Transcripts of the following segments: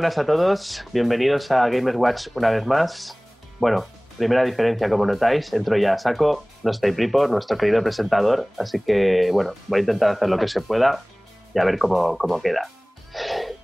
buenas a todos, bienvenidos a Gamers Watch una vez más. Bueno, primera diferencia, como notáis, entro ya a saco, no está Pripo, nuestro querido presentador, así que bueno, voy a intentar hacer lo que se pueda y a ver cómo, cómo queda.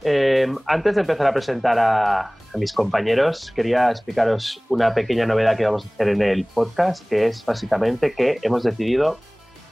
Eh, antes de empezar a presentar a, a, mis compañeros, quería explicaros una pequeña novedad que vamos a hacer en el podcast, que es básicamente que hemos decidido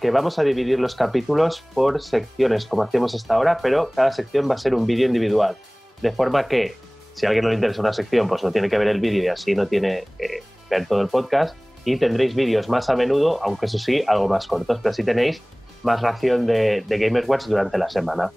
que vamos a dividir los capítulos por secciones, como hacíamos hasta ahora, pero cada sección va a ser un vídeo individual. De forma que, si a alguien no le interesa una sección, pues no tiene que ver el vídeo y así no tiene que ver todo el podcast. Y tendréis vídeos más a menudo, aunque eso sí, algo más cortos, pero así tenéis más ración de, de Gamer Watch durante la semana.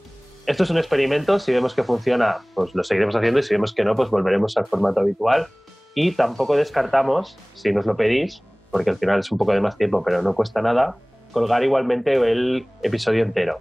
Esto es un experimento, si vemos que funciona, pues lo seguiremos haciendo y si vemos que no, pues volveremos al formato habitual. Y tampoco descartamos, si nos lo pedís, porque al final es un poco de más tiempo, pero no cuesta nada, colgar igualmente el episodio entero.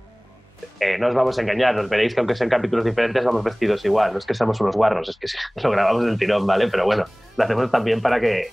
Eh, no os vamos a engañar, nos veréis que aunque sean capítulos diferentes vamos vestidos igual, no es que seamos unos guarros, es que lo grabamos del tirón, ¿vale? Pero bueno, lo hacemos también para que,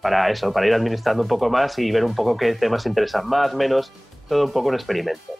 para eso, para ir administrando un poco más y ver un poco qué temas interesan más, menos, todo un poco un experimento.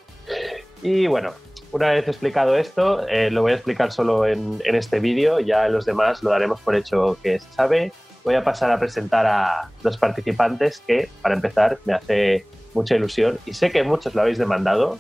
Y bueno, una vez explicado esto, eh, lo voy a explicar solo en, en este vídeo, ya los demás lo daremos por hecho que se sabe. Voy a pasar a presentar a los participantes que, para empezar, me hace mucha ilusión y sé que muchos lo habéis demandado,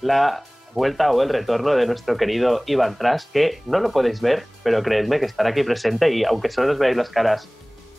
la vuelta o el retorno de nuestro querido Iván Trash, que no lo podéis ver, pero creedme que estará aquí presente y aunque solo os veáis las caras,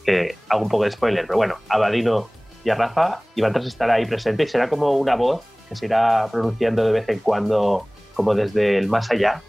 que hago un poco de spoiler, pero bueno, a Badino y a Rafa, Iván Trash estará ahí presente y será como una voz que se irá pronunciando de vez en cuando como desde el más allá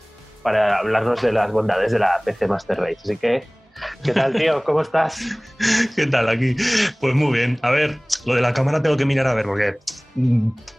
para hablarnos de las bondades de la PC Master Race. Así que ¿Qué tal, tío? ¿Cómo estás? ¿Qué tal aquí? Pues muy bien. A ver, lo de la cámara tengo que mirar a ver, porque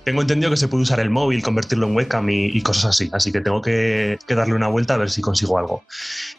tengo entendido que se puede usar el móvil, convertirlo en webcam y, y cosas así. Así que tengo que, que, darle una vuelta a ver si consigo algo.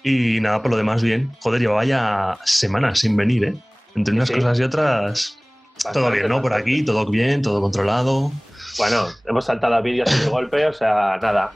Y nada, por lo demás, bien. Joder, llevaba ya semanas sin venir, ¿eh? Entre unas sí, cosas y otras, bastante, todo bien, ¿no? Por aquí, todo bien, todo controlado. Bueno, hemos saltado a vídeos de golpe, o sea, nada,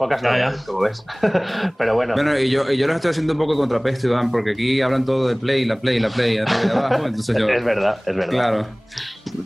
pocas novedades, como ves. Pero bueno. Bueno, y yo, y yo los estoy haciendo un poco contrapesto, Iván, porque aquí hablan todo de Play, la Play, la Play, arriba y abajo. Entonces yo, es verdad, es verdad. Claro,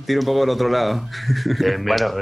tiro un poco del otro lado. Bueno.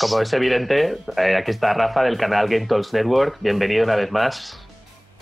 Como es evidente, eh, aquí está Rafa del canal Game Talks Network. Bienvenido una vez más.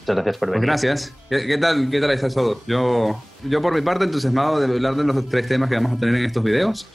Muchas gracias por venir. Pues gracias. ¿Qué, ¿Qué, tal, qué tal estáis todos? Yo, yo, por mi parte, entusiasmado de hablar de los tres temas que vamos a tener en estos videos.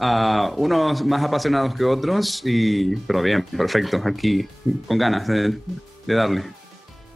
Uh, unos más apasionados que otros, y, pero bien, perfecto. Aquí con ganas de, de darle.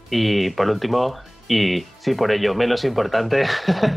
Y por último, y sí, por ello, menos importante,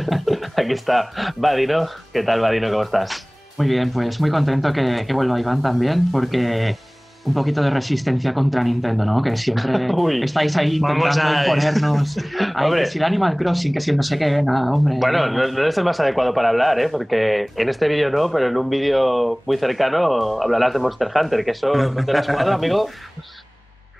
aquí está Vadino. ¿Qué tal, Vadino? ¿Cómo estás? Muy bien, pues muy contento que, que vuelva Iván también, porque un poquito de resistencia contra Nintendo, ¿no? Que siempre Uy, estáis ahí intentando imponernos. Ay, que si el Animal Crossing, que si no sé qué, nada, hombre. Bueno, no, no, es el más adecuado para hablar, ¿eh? Porque en este vídeo no, pero en un vídeo muy cercano hablarás de Monster Hunter, que eso no te lo has jugado, amigo.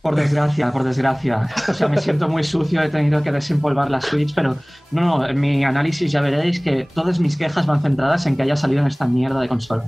Por desgracia, por desgracia. O sea, me siento muy sucio, he tenido que desempolvar la Switch, pero no, no, en mi análisis ya veréis que todas mis quejas van centradas en que haya salido en esta mierda de consola.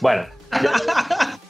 Bueno, ya,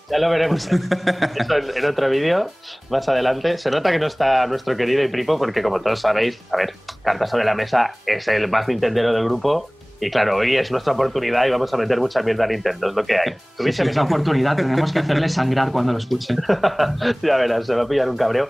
ya lo veremos en, eso en, en otro vídeo más adelante. Se nota que no está nuestro querido Ipripo, porque como todos sabéis, a ver, Carta sobre la Mesa es el más nintendero del grupo y claro, hoy es nuestra oportunidad y vamos a meter mucha mierda a Nintendo, es lo que hay. Si es una oportunidad, tenemos que hacerle sangrar cuando lo escuchen. ya verás, se va a pillar un cabreo.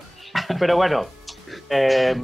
Pero bueno, eh,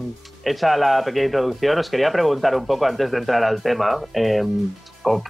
hecha la pequeña introducción, os quería preguntar un poco antes de entrar al tema, eh,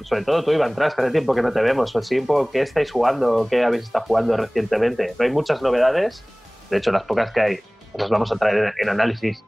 sobre todo tú, Iván Tras, que hace tiempo que no te vemos, o sí, un poco, ¿qué estáis jugando? ¿Qué habéis estado jugando recientemente? No hay muchas novedades, de hecho, las pocas que hay las vamos a traer en, en análisis,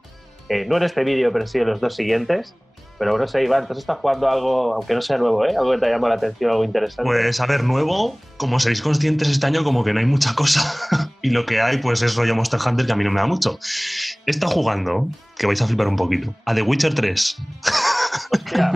eh, no en este vídeo, pero sí en los dos siguientes. Pero no sé, Iván, ¿tú estás jugando algo, aunque no sea nuevo, ¿eh? Algo que te llama la atención, algo interesante. Pues, a ver, nuevo, como seréis conscientes este año, como que no hay mucha cosa. y lo que hay, pues, es rollo Monster Hunter, que a mí no me da mucho. He estado jugando, que vais a flipar un poquito, a The Witcher 3. Hostia.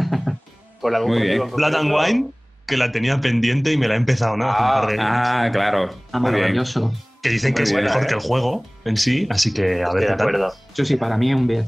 Por algún Muy bien. Blood and Wine, que la tenía pendiente y me la he empezado, ¿no? Ah, un par de ah claro. Ah, maravilloso. Que dicen que es mejor eh. que el juego en sí, así que a ver Estoy de acuerdo. Yo sí, para mí un 10.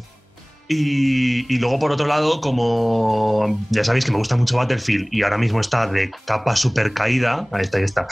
Y, luego, por otro lado, como ya sabéis que me gusta mucho Battlefield y ahora mismo está de capa super caída, ahí está, ahí está,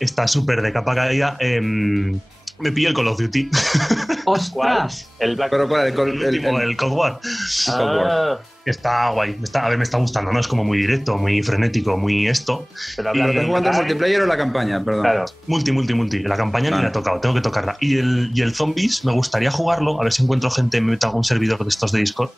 está súper de capa caída, eh, Me pillé el Call of Duty. ¡Ostras! El Black Pero el, último, el, Cold War. Ah. Está guay. Está, a ver, me está gustando, ¿no? Es como muy directo, muy frenético, muy esto. Pero ¿Estás jugando multiplayer o la campaña? Perdón. Claro. Multi, multi, multi. La campaña ni la he tocado, tengo que tocarla. Y el, y el Zombies, me gustaría jugarlo, a ver si encuentro gente, me meto a algún servidor de estos de Discord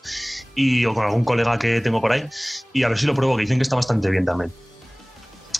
y, o con algún colega que tengo por ahí y a ver si lo pruebo, que dicen que está bastante bien también.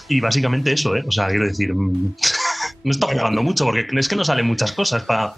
Y básicamente eso, ¿eh? O sea, quiero decir, mm, no está jugando mucho porque es que no salen muchas cosas para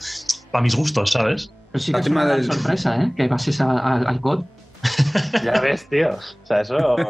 mis gustos, ¿sabes? Pero sí que es una sorpresa, ¿eh? Que pases al COD. ya ves, tío. O sea, eso. no,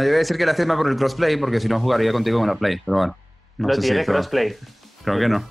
yo voy a decir que la más por el crossplay porque si no jugaría contigo con la Play, pero bueno. No, tiene crossplay. Creo que no.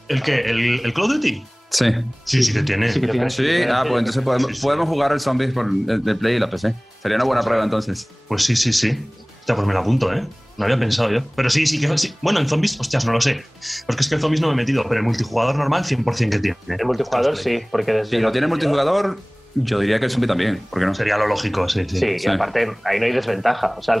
¿El qué? ¿El, el Call of Duty? Sí. Sí, sí que tiene. Sí, ah, pues entonces podemos, podemos jugar el Zombies por el, Play y la PC. Sería una buena prueba entonces. Pues sí, sí, sí. Hostia, pues me la apunto, ¿eh? No había pensado yo. Pero sí, sí que sí. Bueno, en zombies, hostias, no lo sé. Porque es que el zombies no me he metido, pero el multijugador normal, 100% que tiene. El multijugador sí, porque desde. Si lo tiene multijugador, yo diría que el zombie también, porque no? Sería lo lógico, sí. Sí, y aparte ahí no hay desventaja, o sea, al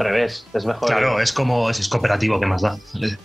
revés, es mejor. Claro, es como es, cooperativo, ¿qué más da?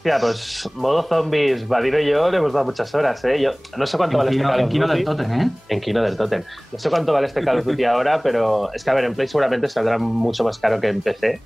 Ya, pues modo zombies, Vadiro y yo le hemos dado muchas horas, ¿eh? Yo no sé cuánto vale este Call of Duty. En Kino del Totem, ¿eh? En Kino del Totem. No sé cuánto vale este Call of Duty ahora, pero es que, a ver, en Play seguramente saldrá mucho más caro que en PC.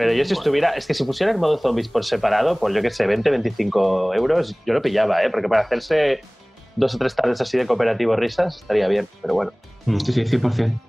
Pero yo si estuviera, es que si pusiera el modo zombies por separado, pues yo qué sé, 20, 25 euros, yo lo pillaba, ¿eh? Porque para hacerse dos o tres tardes así de cooperativo risas, estaría bien, pero bueno. Mm. Sí, sí, 100%.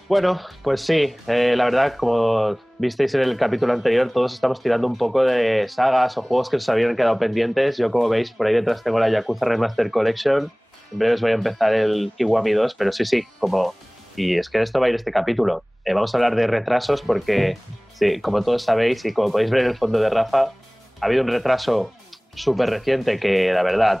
Bueno, pues sí, eh, la verdad, como visteis en el capítulo anterior, todos estamos tirando un poco de sagas o juegos que os habían quedado pendientes. Yo, como veis, por ahí detrás tengo la Yakuza Remaster Collection. En breve os voy a empezar el Kiwami 2, pero sí, sí, como... Y es que esto va a ir este capítulo. Eh, vamos a hablar de retrasos porque, sí, como todos sabéis y como podéis ver en el fondo de Rafa, ha habido un retraso súper reciente que la verdad a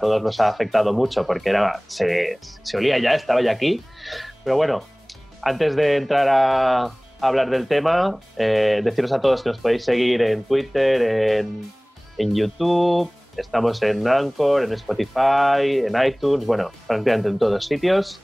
todos nos ha afectado mucho porque era, se, olía ya, estaba ya aquí. Pero bueno, antes de entrar a, hablar del tema, eh, deciros a todos que nos podéis seguir en Twitter, en, en, YouTube, estamos en Anchor, en Spotify, en iTunes, bueno, prácticamente en todos sitios.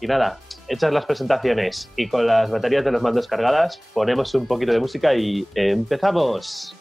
Y nada, hechas las presentaciones y con las baterías de los mandos cargadas, ponemos un poquito de música y empezamos.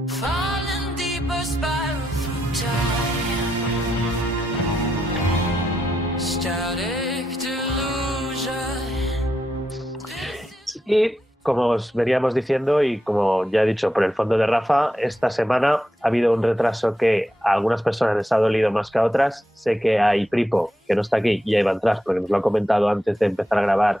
Como os veníamos diciendo y como ya he dicho por el fondo de Rafa, esta semana ha habido un retraso que a algunas personas les ha dolido más que a otras. Sé que hay Pripo, que no está aquí, y a Iván Tras, porque nos lo ha comentado antes de empezar a grabar,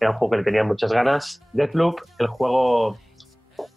era un juego que le tenía muchas ganas. Deathloop, el juego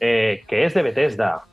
eh, que es de Bethesda,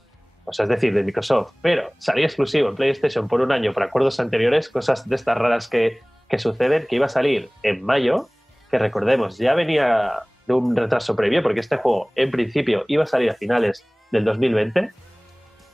o sea, es decir, de Microsoft, pero salía exclusivo en PlayStation por un año por acuerdos anteriores, cosas de estas raras que, que suceden, que iba a salir en mayo, que recordemos, ya venía de un retraso previo, porque este juego en principio iba a salir a finales del 2020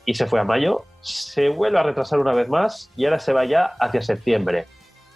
y se fue a mayo, se vuelve a retrasar una vez más y ahora se va ya hacia septiembre,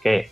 que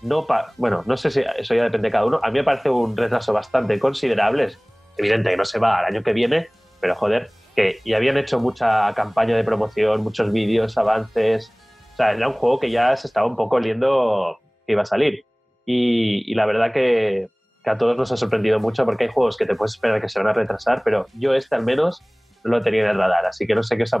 no, bueno, no sé si eso ya depende de cada uno, a mí me parece un retraso bastante considerable, es evidente que no se va al año que viene, pero joder, que ya habían hecho mucha campaña de promoción, muchos vídeos, avances, o sea, era un juego que ya se estaba un poco oliendo que iba a salir. y la verdad que, que a todos nos ha sorprendido mucho porque hay juegos que te puedes esperar que se van a retrasar, pero yo este al menos no lo tenía en el radar, así que no sé qué os ha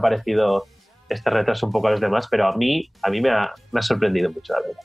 parecido este retraso un poco a los demás, pero a mí, a mí me, ha, me ha sorprendido mucho, la verdad.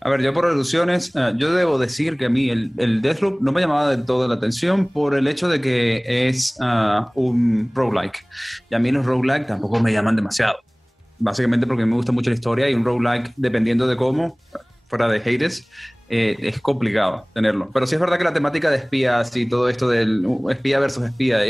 A ver, yo por ilusiones, eh, yo debo decir que a mí el, el, Deathloop no me llamaba de todo la atención por el hecho de que es uh, un roguelike. Y a mí los roguelike tampoco me llaman demasiado. Básicamente porque me gusta mucho la historia y un roguelike, dependiendo de cómo, fuera de Hades, eh, es complicado tenerlo. Pero sí es verdad que la temática de espías y todo esto del uh, espía versus espía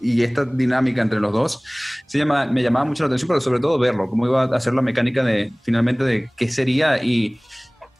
y esta dinámica entre los dos se llama, me llamaba mucho la atención, pero sobre todo verlo, cómo iba a hacer la mecánica de finalmente de qué sería y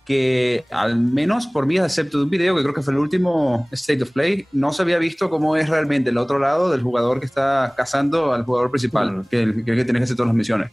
que al menos por mí, excepto de un video que creo que fue el último State of Play, no se había visto cómo es realmente el otro lado del jugador que está cazando al jugador principal, que, que, que tiene que hacer todas las misiones.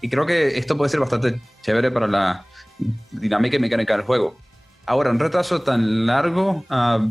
Y creo que esto puede ser bastante chévere para la dinámica y mecánica del juego. Ahora, un retraso tan largo, ah,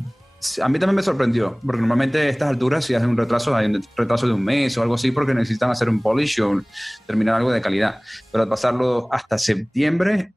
a mí también me sorprendió, porque normalmente a estas alturas si hacen un retraso, hay un retraso de un mes o algo así, porque necesitan hacer un polish o terminar algo de calidad. Pero al pasarlo hasta septiembre,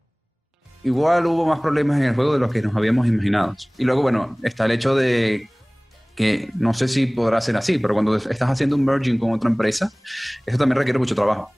igual hubo más problemas en el juego de los que nos habíamos imaginado. Y luego, bueno, está el hecho de que no sé si podrá ser así, pero cuando estás haciendo un merging con otra empresa, eso también requiere mucho trabajo.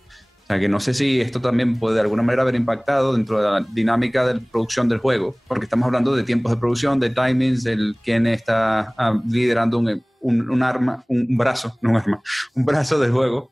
Sea, que no sé si esto también puede de alguna manera haber impactado dentro de la dinámica de producción del juego, porque estamos hablando de tiempos de producción, de timings, del quién está ah, liderando un, un, arma, un, brazo, no un arma, un brazo del juego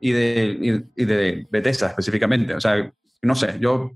y de, y, de Bethesda específicamente. O sea, no sé, yo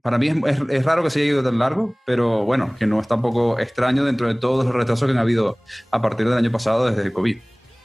para mí es, es, raro que se haya ido tan largo, pero bueno, que no es tampoco extraño dentro de todos los retrasos que han habido a partir del año pasado desde el COVID.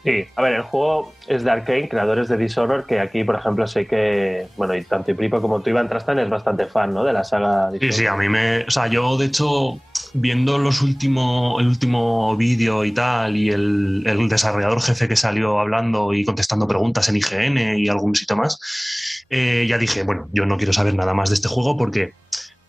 Sí, a ver, el juego es de Arkane, creadores de Dishonor, que aquí, por ejemplo, sé que, bueno, y tanto Pripo como tú, Iván Trastan, es bastante fan, ¿no? De la saga Sí, sí, a mí me... O sea, yo, de hecho, viendo los últimos, el último vídeo y tal, y el, el, desarrollador jefe que salió hablando y contestando preguntas en IGN y algún sitio más, eh, ya dije, bueno, yo no quiero saber nada más de este juego porque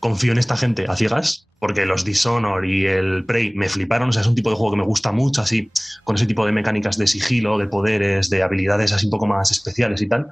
confío en esta gente a ciegas, porque los Dishonor y el Prey me fliparon. O sea, es un tipo de juego que me gusta mucho, así, con ese tipo de mecánicas de sigilo, de poderes, de habilidades así un poco más especiales y tal.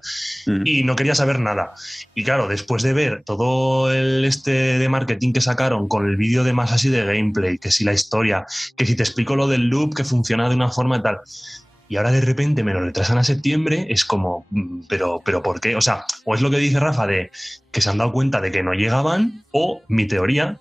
Y no quería saber nada. Y claro, después de ver todo el este de marketing que sacaron con el vídeo de más así de gameplay, que si la historia, que si te explico lo del loop que funciona de una forma y tal y ahora de repente me lo retrasan a septiembre, es como, mm, pero, pero ¿por qué? O sea, o es lo que dice Rafa de que se han dado cuenta de que no llegaban, o mi teoría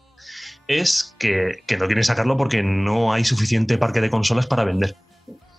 es que, no quieren sacarlo porque no hay suficiente parque de consolas para vender.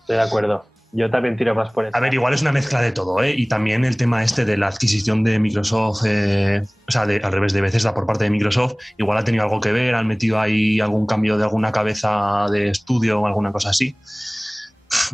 Estoy de acuerdo. Yo también tiro más por eso. A ver, igual es una mezcla de todo, ¿eh? Y también el tema este de la adquisición de Microsoft, eh, o sea, al revés de veces por parte de Microsoft, igual ha tenido algo que ver, han metido ahí algún cambio de alguna cabeza de estudio o alguna cosa así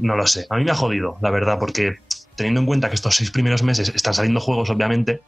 no lo sé. A mí me ha jodido, la verdad, porque teniendo en cuenta que estos seis primeros meses están saliendo juegos, obviamente,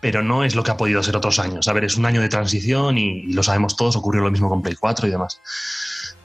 pero no es lo que ha podido ser otros años. A ver, es un año de transición y, lo sabemos todos, ocurrió lo mismo con Play 4 y demás.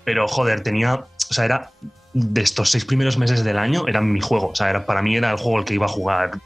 Pero joder, tenía, o sea, era de estos seis primeros meses del año, era mi juego. O sea, era, para mí era el juego el que iba a jugar.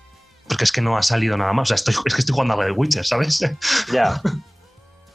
Porque es que no ha salido nada más. O sea, estoy, es que estoy jugando a The Witcher, ¿sabes? Ya.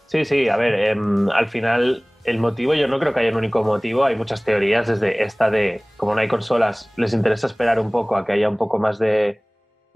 Sí, sí, a ver, em, al final el motivo, yo no creo que haya un único motivo, hay muchas teorías, desde esta de, como no hay consolas, les interesa esperar un poco a que haya un poco más de,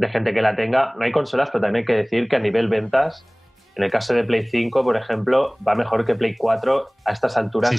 gente que la tenga. No hay consolas, pero también hay que decir que a nivel ventas, en el caso de Play 5, por ejemplo, va mejor que Play 4 a estas alturas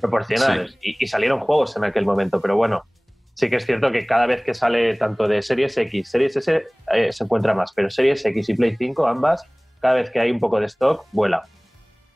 proporcionales. Y, salieron juegos en aquel momento, pero bueno, sí que es cierto que cada vez que sale tanto de Series X, Series S eh, se encuentra más, pero Series X y Play 5, ambas, cada vez que hay un poco de stock, vuela.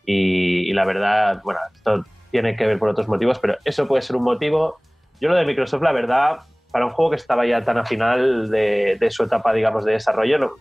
Y, la verdad, bueno, esto tiene que ver por otros motivos, pero eso puede ser un motivo. Yo lo de Microsoft, la verdad, para un juego que estaba ya tan a final de, su etapa, digamos, de desarrollo, no,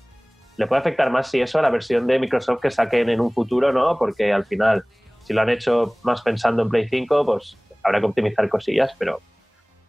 le puede afectar más si eso a la versión de Microsoft que saquen en un futuro, ¿no? Porque al final, si lo han hecho más pensando en Play 5, pues habrá que optimizar cosillas, pero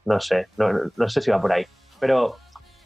no sé, no, no sé si va por ahí. Pero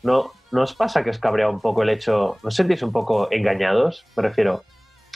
¿no, ¿no os pasa que os cabrea un poco el hecho, ¿no os sentís un poco engañados? Me refiero,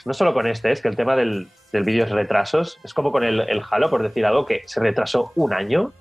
no solo con este, es que el tema del, del vídeo es retrasos, es como con el, el, Halo, por decir algo, que se retrasó un año.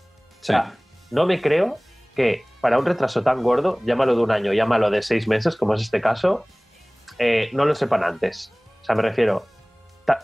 O sea, no me creo que para un retraso tan gordo, llámalo de un año, llámalo de seis meses, como es este caso, eh, no lo sepan antes. O sea, me refiero,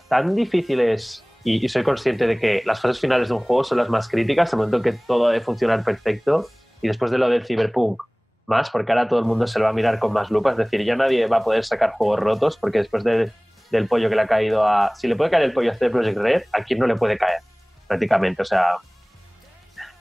tan difícil es, y, soy consciente de que las fases finales de un juego son las más críticas, el momento en que todo debe funcionar perfecto, y después de lo del Cyberpunk, más, porque ahora todo el mundo se lo va a mirar con más lupa, es decir, ya nadie va a poder sacar juegos rotos, porque después de del pollo que le ha caído a... Si le puede caer el pollo a este Project Red, ¿a quién no le puede caer? Prácticamente, o sea...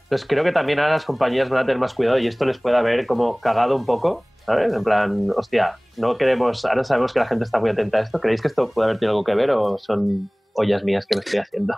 Entonces creo que también a las compañías van a tener más cuidado y esto les puede haber como cagado un poco, ¿sabes? En plan, hostia, no queremos... Ahora sabemos que la gente está muy atenta a esto. ¿Creéis que esto puede haber tenido algo que ver o son ollas mías que me estoy haciendo?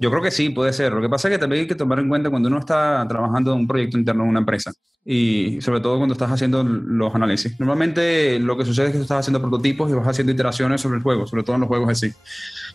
Yo creo que sí, puede ser. Lo que pasa es que también hay que tomar en cuenta cuando uno está trabajando en un proyecto interno en una empresa y sobre todo cuando estás haciendo los análisis. Normalmente lo que sucede es que tú estás haciendo prototipos y vas haciendo iteraciones sobre el juego, sobre todo en los juegos así.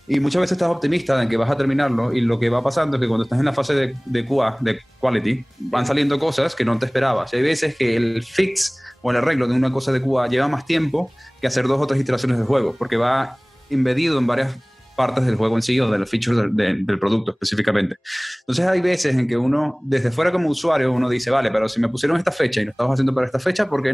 Y muchas veces estás optimista en que vas a terminarlo y lo que va pasando es que cuando estás en la fase de, de QA, de quality, van saliendo cosas que no te esperabas. Y hay veces que el fix o el arreglo de una cosa de QA lleva más tiempo que hacer dos o tres iteraciones de juego, porque va embedido en varias partes del juego en sí o de los features del, producto específicamente. Entonces hay veces en que uno, desde fuera como usuario, uno dice, vale, pero si me pusieron esta fecha y lo estamos haciendo para esta fecha, ¿por qué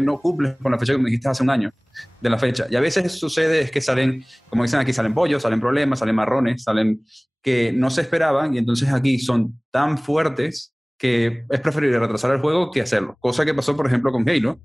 no cumples con la fecha que me dijiste hace un año de la fecha? Y a veces sucede es que salen, como dicen aquí, salen pollos, salen problemas, salen marrones, salen que no se esperaban y entonces aquí son tan fuertes que es preferible retrasar el juego que hacerlo. Cosa que pasó, por ejemplo, con Halo,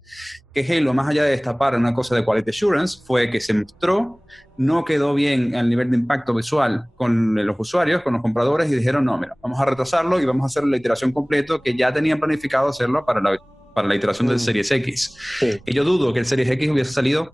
que Halo, más allá de destapar una cosa de quality assurance, fue que se mostró, no quedó bien al nivel de impacto visual con los usuarios, con los compradores, y dijeron, no, mira, vamos a retrasarlo y vamos a hacer la iteración completa que ya tenían planificado hacerlo para la, para la iteración del mm. Series X. Y yo dudo que el Series X hubiese salido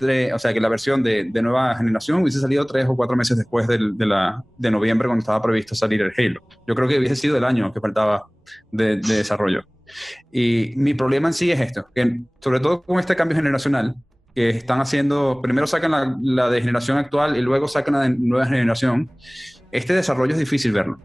o sea, que la versión de, nueva generación hubiese salido tres o cuatro meses después de, la, de noviembre cuando estaba previsto salir el Halo. Yo creo que hubiese sido el año que faltaba de, desarrollo. Y mi problema en sí es esto, que sobre todo con este cambio generacional, que están haciendo, primero sacan la, la de generación actual y luego sacan la de nueva generación, este desarrollo es difícil verlo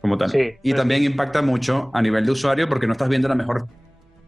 como tal. y también impacta mucho a nivel de usuario porque no estás viendo la mejor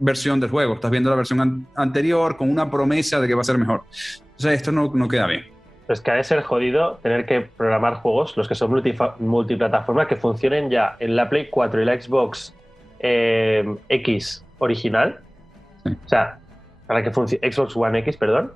versión del juego, estás viendo la versión anterior con una promesa de que va a ser mejor. Entonces esto no, no queda bien. Pues que ha de ser jodido tener que programar juegos, los que son multiplataforma, que funcionen ya en la Play 4 y la Xbox eh, X original. O sea, para que funcione Xbox One X, perdón.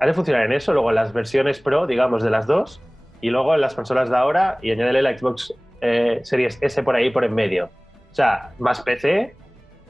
Ha de funcionar en eso, luego en las versiones Pro, digamos, de las dos, y luego en las consolas de ahora, y añádele la Xbox eh, Series S por ahí por en medio. O sea, más PC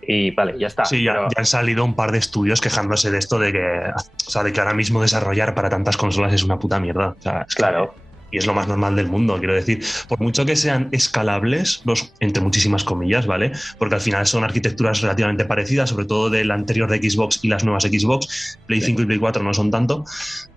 y vale, ya está. Sí, ya, han salido un par de estudios quejándose de esto, de que, o sea, de que ahora mismo desarrollar para tantas consolas es una puta mierda. claro. y es lo más normal del mundo, quiero decir. Por mucho que sean escalables, los, entre muchísimas comillas, ¿vale? Porque al final son arquitecturas relativamente parecidas, sobre todo del anterior de Xbox y las nuevas Xbox. Play 5 y Play 4 no son tanto,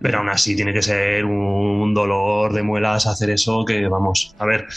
pero aún así tiene que ser un dolor de muelas hacer eso que, vamos, a ver.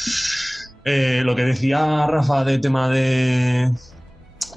Eh, lo que decía Rafa de tema de,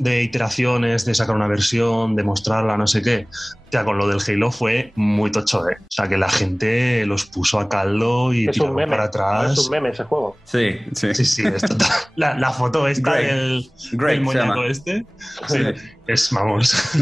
de iteraciones, de sacar una versión, de mostrarla, no sé qué. O con lo del Halo fue muy tocho, ¿eh? O sea, que la gente los puso a caldo y es para atrás. Es un meme ese juego. Sí, sí. Sí, sí, es total. La, foto esta del, del moñaco este. Sí, es, vamos.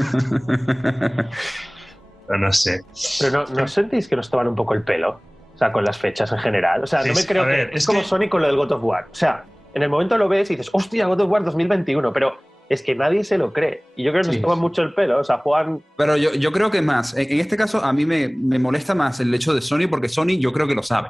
Pero no sé. Pero no, ¿no sentís que nos toman un poco el pelo? O sea, con las fechas en general. O sea, no me creo que. Es, como Sony con lo del God of War. O sea, en el momento lo ves y dices, hostia, God of War 2021, pero es que nadie se lo cree. Y yo creo que nos toma mucho el pelo. O sea, Juan. Pero yo, yo creo que más. En, este caso, a mí me, me, molesta más el hecho de Sony, porque Sony yo creo que lo sabe.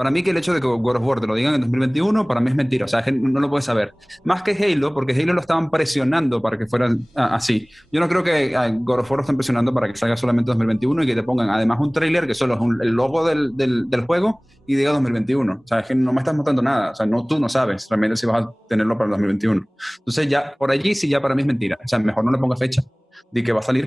Para mí que el hecho de que God of War te lo digan en 2021, para mí es mentira. O sea, no lo puedes saber. Más que Halo, porque Halo lo estaban presionando para que fuera ah, así. Yo no creo que ah, God of War lo estén presionando para que salga solamente en 2021 y que te pongan además un trailer que solo es el logo del, del, del, juego y diga 2021. O sea, es que no me estás mostrando nada. O sea, no, tú no sabes realmente si vas a tenerlo para el 2021. Entonces ya, por allí sí ya para mí es mentira. O sea, mejor no le ponga fecha. Di que va a salir,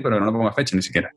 pero no le ponga fecha ni siquiera.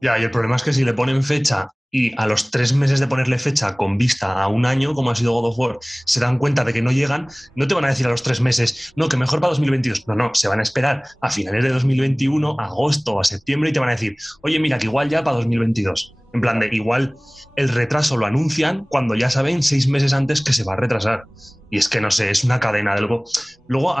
Ya, y el problema es que si le ponen fecha y a los tres meses de ponerle fecha con vista a un año, como ha sido God of War, se dan cuenta de que no llegan, no te van a decir a los tres meses, no, que mejor para 2022. No, no, se van a esperar a finales de 2021, agosto o a septiembre y te van a decir, oye, mira, que igual ya para 2022. En plan de, igual el retraso lo anuncian cuando ya saben seis meses antes que se va a retrasar. Y es que no sé, es una cadena de algo. Luego ha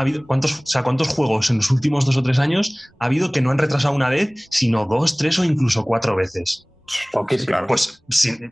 habido, ¿cuántos, o sea, ¿cuántos juegos en los últimos dos o tres años ha habido que no han retrasado una vez, sino dos, tres o incluso cuatro veces? Pues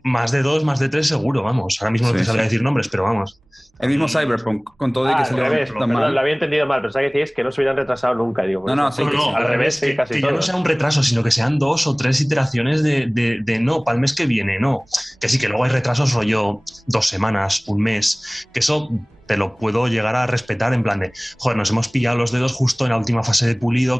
más de dos, más de tres seguro, vamos. Ahora mismo no te sabría decir nombres, pero vamos. El mismo Cyberpunk, con todo y que ah, salió revés, Lo había entendido mal, pero que es que no se hubieran retrasado nunca, digo. No, no, sí, al revés, que, casi ya no sea un retraso, sino que sean dos o tres iteraciones de, de, de, no, para el mes que viene, no. Que sí, que luego hay retrasos rollo dos semanas, un mes, que eso te lo puedo llegar a respetar en plan de, joder, nos hemos pillado los dedos justo en la última fase de pulido,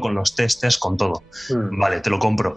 con los testes, con todo. Mm. Vale, te lo compro.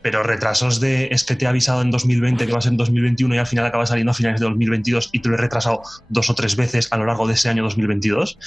Pero retrasos de, es que te he avisado en 2020 que vas en 2021 y al final acaba saliendo a finales de 2022 y te lo he retrasado dos o tres veces a lo largo de ese año 2022.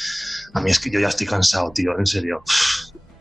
A mí es que yo ya estoy cansado, tío, en serio.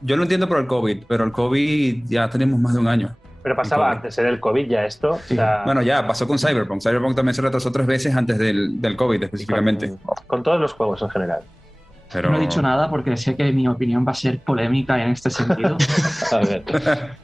Yo lo entiendo por el COVID, pero el COVID ya tenemos más de un año. Pero pasaba antes del COVID ya esto. Bueno, ya pasó con Cyberpunk. Cyberpunk también se retrasó tres veces antes del, del COVID específicamente. Con, todos los juegos en general. Pero... No he dicho nada porque sé que mi opinión va a ser polémica en este sentido. a ver.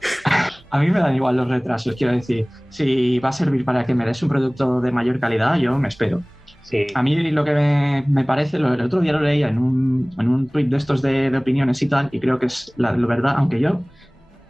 A mí me dan igual los retrasos, quiero decir. Si va a servir para que me des un producto de mayor calidad, yo me espero. Sí. A mí lo que me, parece, el otro día lo leía en un, en un tweet de estos de, de, opiniones y tal, y creo que es la, la verdad, aunque yo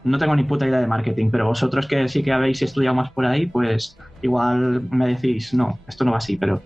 no tengo ni puta idea de marketing, pero vosotros que sí que habéis estudiado más por ahí, pues igual me decís, no, esto no va así, pero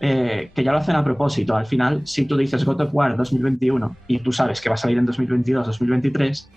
eh, que ya lo hacen a propósito. Al final, si tú dices God of War 2021 y tú sabes que va a salir en 2022, 2023,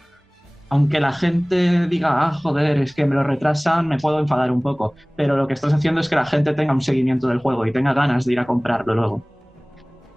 aunque la gente diga, ah, joder, es que me lo retrasan, me puedo enfadar un poco. Pero lo que estás haciendo es que la gente tenga un seguimiento del juego y tenga ganas de ir a comprarlo luego.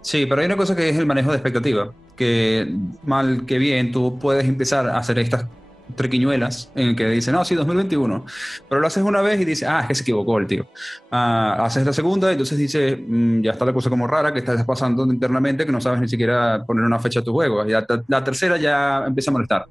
Sí, pero hay una cosa que es el manejo de expectativa, que mal que bien tú puedes empezar a hacer estas trequiñuelas en el que dice, no, sí, 2021. Pero lo haces una vez y dice, ah, es que se equivocó el tío. Ah, haces la segunda y entonces dice, mm, ya está la cosa como rara, que estás pasando internamente, que no sabes ni siquiera poner una fecha a tu juego. Y la, tercera ya empieza a molestar,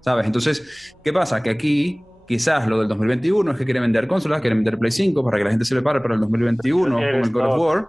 ¿sabes? Entonces, ¿qué pasa? Que aquí quizás lo del 2021 es que quiere vender consolas, quiere vender Play 5 para que la gente se prepare para el 2021 con el God of War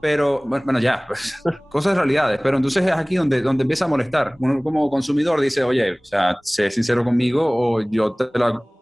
pero bueno, ya, pues, cosas realidades. Pero entonces es aquí donde, donde empieza a molestar. Uno como consumidor dice, oye, o sea, sé sincero conmigo o yo te,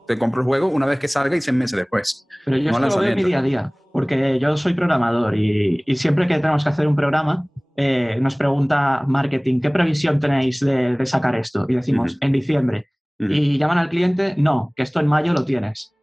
te compro el juego una vez que salga y seis meses después. Pero yo esto lo veo mi día a día, porque yo soy programador y, y siempre que tenemos que hacer un programa, eh, nos pregunta marketing, ¿qué previsión tenéis de, de sacar esto? Y decimos, en diciembre. Y llaman al cliente, no, que esto en mayo lo tienes.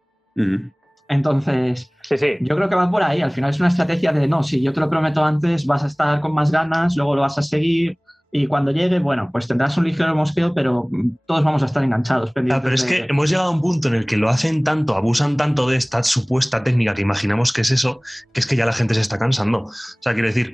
Entonces, sí, sí. yo creo que va por ahí. Al final es una estrategia de no, si yo te lo prometo antes, vas a estar con más ganas, luego lo vas a seguir. Y cuando llegue, bueno, pues tendrás un ligero mosqueo, pero todos vamos a estar enganchados. Ah, pero es que hemos llegado a un punto en el que lo hacen tanto, abusan tanto de esta supuesta técnica que imaginamos que es eso, que es que ya la gente se está cansando. O sea, quiero decir,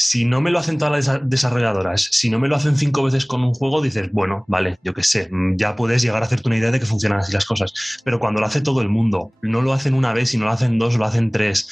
si no me lo hacen todas las desarrolladoras, si no me lo hacen cinco veces con un juego, dices, bueno, vale, yo qué sé, mm, ya puedes llegar a hacerte una idea de que funcionan así las cosas. Pero cuando lo hace todo el mundo, no lo hacen una vez, y no lo hacen dos, lo hacen tres.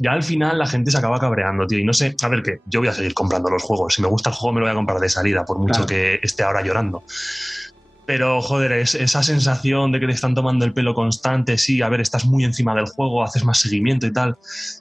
Ya al final la gente se acaba cabreando, tío. Y no sé, a ver qué, yo voy a seguir comprando los juegos. Si me gusta el juego, me lo voy a comprar de salida, por mucho que esté ahora llorando. Pero, joder, es, esa sensación de que te están tomando el pelo constante, sí, a ver, estás muy encima del juego, haces más seguimiento y tal.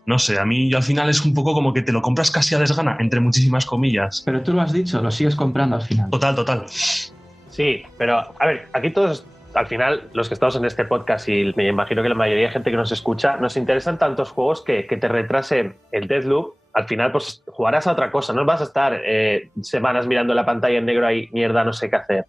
No sé, a mí yo al final es un poco como que te lo compras casi a desgana, entre muchísimas comillas. Pero tú lo has dicho, lo sigues comprando al final. Total, total. Sí, pero a ver, aquí todos, al final, los que estamos en este podcast y me imagino que la mayoría de gente que nos escucha, nos interesan tantos juegos que, que te retrasen el Deathloop. Al final, pues jugarás a otra cosa, no vas a estar eh, semanas mirando la pantalla en negro ahí, mierda, no sé qué hacer.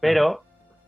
Pero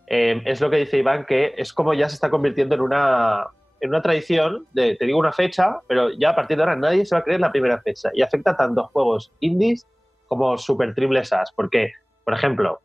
eh, es lo que dice Iván, que es como ya se está convirtiendo en una, en una tradición de, te digo una fecha, pero ya a partir de ahora nadie se va a creer la primera fecha. Y afecta tanto a juegos indies como super triples As. Porque, por ejemplo,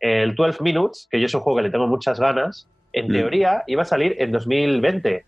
el 12 Minutes, que yo es un juego que le tengo muchas ganas, en mm. teoría iba a salir en 2020.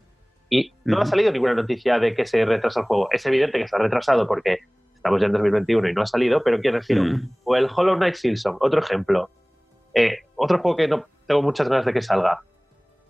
Y no ha salido ninguna noticia de que se retrasa el juego. Es evidente que está retrasado porque estamos ya en 2021 y no ha salido, pero quiero decir, mm. o el Hollow Knight Silson, otro ejemplo. Eh, otro juego que no tengo muchas ganas de que salga.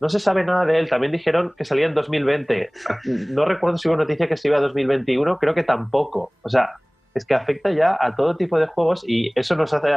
No se sabe nada de él. También dijeron que salía en 2020. No recuerdo si hubo noticia que se iba a 2021. Creo que tampoco. O sea, es que afecta ya a todo tipo de juegos y eso nos hace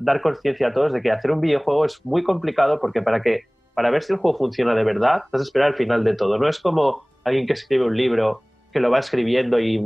dar conciencia a todos de que hacer un videojuego es muy complicado porque para que para ver si el juego funciona de verdad, vas a esperar al final de todo. No es como alguien que escribe un libro que lo va escribiendo y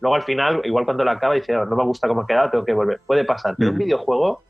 luego al final, igual cuando lo acaba, dice, oh, no me gusta cómo ha quedado, tengo que volver. Puede pasar. Pero un videojuego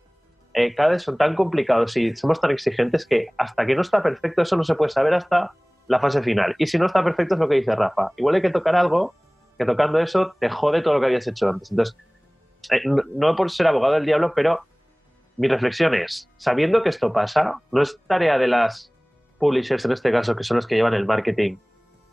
eh, cada vez son tan complicados y somos tan exigentes que hasta que no está perfecto eso no se puede saber hasta la fase final. Y si no está perfecto es lo que dice Rafa. Igual hay que tocar algo que tocando eso te jode todo lo que habías hecho antes. Entonces, eh, no, por ser abogado del diablo, pero mi reflexión es, sabiendo que esto pasa, no es tarea de las publishers en este caso, que son los que llevan el marketing,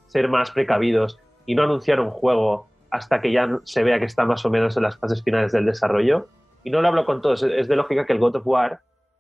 ser más precavidos y no anunciar un juego hasta que ya se vea que está más o menos en las fases finales del desarrollo y no lo hablo con todos, es de lógica que el God of War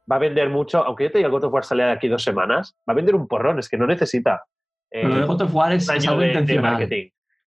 va a vender mucho, aunque yo te diga el God of War sale de aquí dos semanas, va a vender un porrón, es que no necesita. lo del God of War es, algo intencional.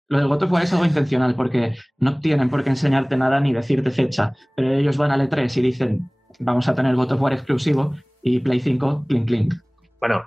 lo del God of War es algo intencional porque no tienen por qué enseñarte nada ni decirte fecha, pero ellos van al E3 y dicen, vamos a tener God of War exclusivo y Play 5, clink, clink. Bueno,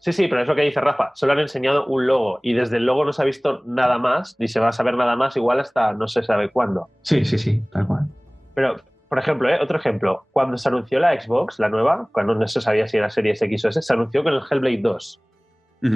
sí, sí, pero es lo que dice Rafa. Solo han enseñado un logo y desde el logo no se ha visto nada más, ni se va a saber nada más, igual hasta no se sabe cuándo. Sí, sí, sí, tal cual. Pero por ejemplo, ¿eh? otro ejemplo, cuando se anunció la Xbox, la nueva, cuando no se sabía si era Series X o S, se anunció con el Hellblade 2.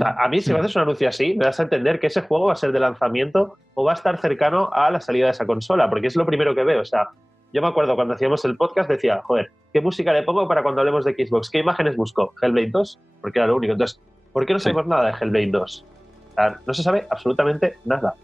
a mí, si me haces un anuncio así, me das a entender que ese juego va a ser de lanzamiento o va a estar cercano a la salida de esa consola, porque es lo primero que veo. O sea, yo me acuerdo cuando hacíamos el podcast, decía, joder, ¿qué música le pongo para cuando hablemos de Xbox? ¿Qué imágenes busco? ¿Hellblade 2? Porque era lo único. Entonces, ¿por qué no sabemos nada de Hellblade 2? O sea, no se sabe absolutamente nada.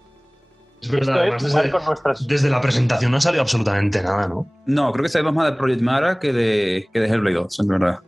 Es verdad, desde, la presentación no ha salido absolutamente nada, ¿no? No, creo que sabemos más de Project Mara que de, que de Hellblade 2, en verdad.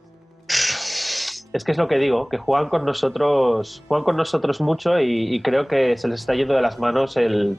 Es que es lo que digo, que juegan con nosotros, juegan con nosotros mucho y, creo que se les está yendo de las manos el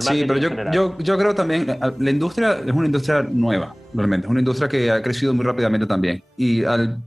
Sí, pero yo, yo, yo, creo también, la industria es una industria nueva. realmente. Es una industria que ha crecido muy rápidamente también. Y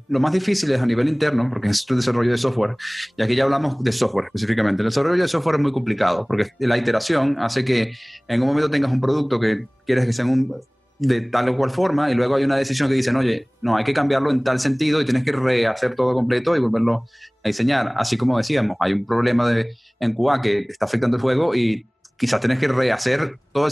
lo más difícil es a nivel interno, porque es el desarrollo de software, y aquí ya hablamos de software específicamente. El desarrollo de software es muy complicado, porque la iteración hace que en un momento tengas un producto que quieres que sea un, de tal o cual forma, y luego hay una decisión que dicen, oye, no, hay que cambiarlo en tal sentido y tienes que rehacer todo completo y volverlo a diseñar. Así como decíamos, hay un problema de, en QA que está afectando el juego y quizás tenés que rehacer todo el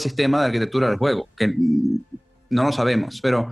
sistema de arquitectura del juego, que no lo sabemos, pero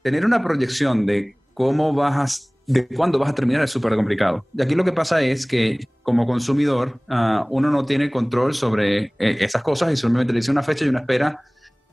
tener una proyección de cómo vas a, de cuándo vas a terminar es súper complicado. Y aquí lo que pasa es que como consumidor ah, uno no tiene control sobre eh, esas cosas y solamente le dice una fecha y una espera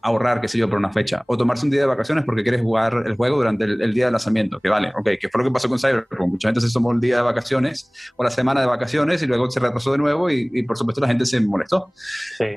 ahorrar, qué sé yo, por una fecha. O tomarse un día de vacaciones porque quieres jugar el juego durante el, día de lanzamiento. Que vale, ok, que fue lo que pasó con Cyberpunk. Mucha gente se tomó el día de vacaciones o la semana de vacaciones y luego se retrasó de nuevo y, por supuesto la gente se molestó.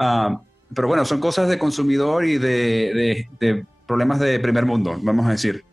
Ah, pero bueno, son cosas de consumidor y de, de problemas de primer mundo, vamos a decir.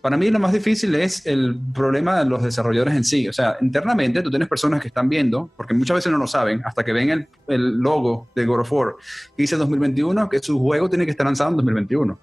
Para mí lo más difícil es el problema de los desarrolladores en sí. O sea, internamente tú tienes personas que están viendo, porque muchas veces no lo saben, hasta que ven el, logo de God of War que dice 2021, que su juego tiene que estar lanzado en 2021. O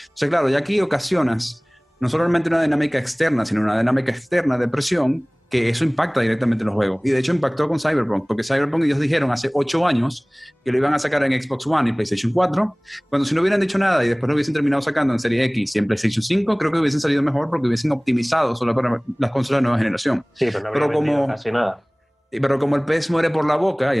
sea, claro, ya aquí ocasionas no solamente una dinámica externa, sino una dinámica externa de presión que eso impacta directamente en los juegos. Y de hecho impactó con Cyberpunk, porque Cyberpunk ellos dijeron hace ocho años que lo iban a sacar en Xbox One y PlayStation 4, cuando si no hubieran dicho nada y después lo hubiesen terminado sacando en Serie X y en PlayStation 5, creo que hubiesen salido mejor porque hubiesen optimizado solo para las consolas de nueva generación. Sí, pero no pero como casi nada. Pero como el pez muere por la boca, y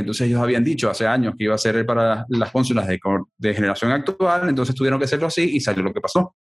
entonces ellos habían dicho hace años que iba a ser para las consolas de, de generación actual, entonces tuvieron que hacerlo así y salió lo que pasó.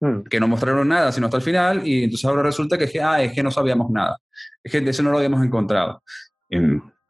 Hmm. que no mostraron nada sino hasta el final y entonces ahora resulta que es que, ah, es que no sabíamos nada, es que eso no lo habíamos encontrado.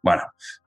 bueno,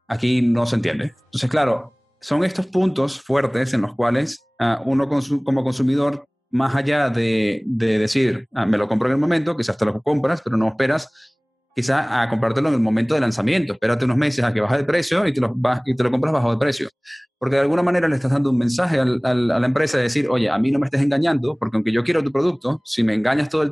aquí no se entiende. Entonces, claro, son estos puntos fuertes en los cuales uh, uno como consumidor, más allá de, de decir, ah, me lo compro en el momento, quizás te lo compras, pero no esperas quizá a comprártelo en el momento de lanzamiento. Espérate unos meses a que baje de precio y te lo, y te lo compras bajo de precio. Porque de alguna manera le estás dando un mensaje a la empresa de decir, oye, a mí no me estés engañando, porque aunque yo quiero tu producto, si me engañas todo el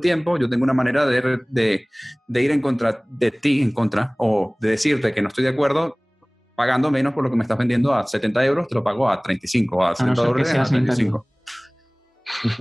tiempo, yo tengo una manera de, de, de ir en contra de ti, en contra, o de decirte que no estoy de acuerdo, pagando menos por lo que me estás vendiendo a 70 euros, te lo pago a 35 o a 60 dólares a 35.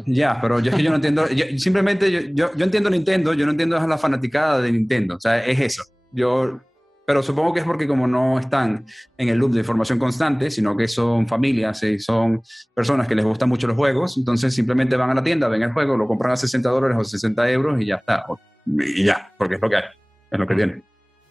Ya, pero yo, yo no entiendo, simplemente yo, yo, yo, entiendo Nintendo, yo no entiendo la fanaticada de Nintendo, o sea, es eso. Yo, pero supongo que es porque como no están en el loop de información constante, sino que son familias y son personas que les gustan mucho los juegos, entonces simplemente van a la tienda, ven el juego, lo compran a 60 dólares o 60 euros y ya está. Y ya, porque es lo que hay, es lo que tiene.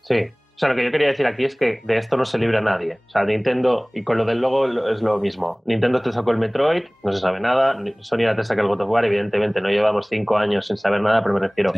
Sí, o sea, lo que yo quería decir aquí es que de esto no se libra nadie. O sea, Nintendo, y con lo del logo es lo mismo. Nintendo te sacó el Metroid, no se sabe nada. Sony te saca el God of War, evidentemente no llevamos cinco años sin saber nada, pero me refiero,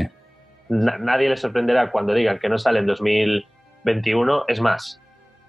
nadie le sorprenderá cuando digan que no sale en 2021. Es más,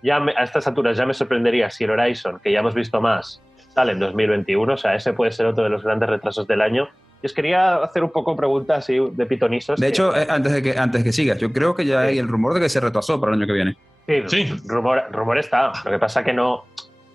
ya a estas alturas ya me sorprendería si el Horizon, que ya hemos visto más, sale en 2021. O sea, ese puede ser otro de los grandes retrasos del año os quería hacer un poco preguntas de pitonisos. De hecho, eh, antes, de que, antes que sigas, yo creo que ya hay el rumor de que se retrasó para el año que viene. Sí, sí. Rumor, rumor está. Lo que pasa que no,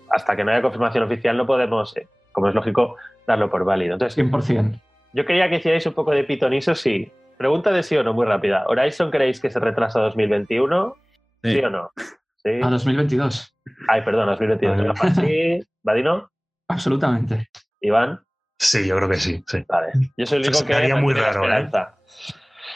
hasta que no haya confirmación oficial no podemos, eh, como es lógico, darlo por válido. Entonces, 100%. Yo quería que hicierais un poco de pitonisos, sí. Pregunta de sí o no, muy rápida. ¿Horizon creéis que se retrasa a 2021? ¿Sí, o no? ¿Sí? A 2022. Ay, perdón, a 2022. ¿Sí? ¿Vadino? Absolutamente. ¿Iván? Sí, yo creo que sí. sí. Vale. Yo soy el único que haría muy raro. ¿eh?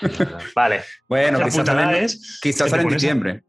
Vale. Bueno, quizás sale, quizás en diciembre.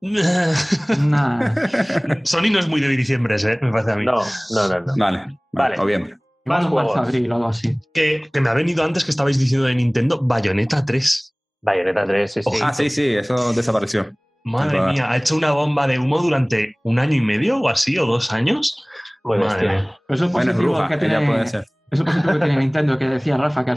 Sony no es muy de diciembre, ¿eh? me parece a mí. No, no, no. no. Vale, vale. Noviembre. Más juegos. Abril, algo así. Que, que, me ha venido antes que estabais diciendo de Nintendo, Bayonetta 3. Bayonetta 3, sí, sí. Ah, sí, sí, eso desapareció. Madre mía, ha hecho una bomba de humo durante un año y medio o así, o dos años. Madre mía. Eso es positivo que tiene, puede ser. Eso por ejemplo que tiene Nintendo, que decía Rafa, que al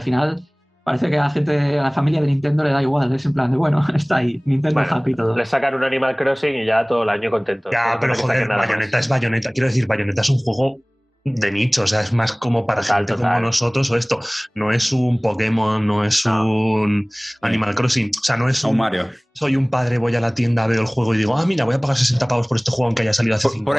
final parece que a la gente, a la familia de Nintendo le da igual, es en plan de bueno, está ahí, Nintendo happy todo. Le sacan un Animal Crossing y ya todo el año contento. Ya, pero joder, Bayonetta es Bayonetta. Quiero decir, Bayonetta es un juego de nicho, o sea, es más como para gente como nosotros o esto. No es un Pokémon, no es un Animal Crossing, o sea, no es un, Mario. Soy un padre, voy a la tienda, veo el juego y digo, ah, mira, voy a pagar 60 pavos por este juego aunque haya salido hace 5 por,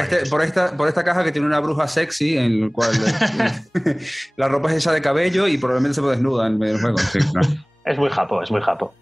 este, Por esta, por esta caja que tiene una bruja sexy en el cual la ropa es esa de cabello y probablemente se desnuda en medio del juego. Es muy japo, es muy japo.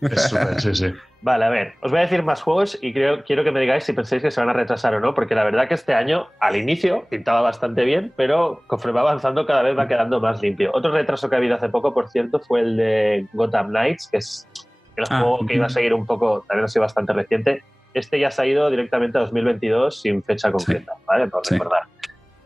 sí, sí. Vale, a ver, os voy a decir más juegos y creo, quiero que me digáis si pensáis que se van a retrasar o no, porque la verdad que este año, al inicio, pintaba bastante bien, pero conforme va avanzando cada vez va quedando más limpio. Otro retraso que ha habido hace poco, por cierto, fue el de Gotham Knights, que es el ah, juego que iba a seguir un poco, también ha sido bastante reciente. Este ya se ha ido directamente a 2022 sin fecha concreta, ¿vale? Por recordar.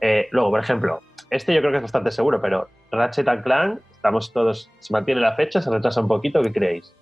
Eh, luego, por ejemplo, este yo creo que es bastante seguro, pero Ratchet Clank, estamos todos, ¿se mantiene la fecha? ¿Se retrasa un poquito? ¿Qué creéis?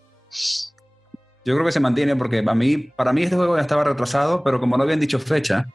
Yo creo que se mantiene porque para mí, para mí este juego ya estaba retrasado, pero como no habían dicho fecha,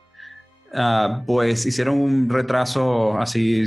ah, pues hicieron un retraso así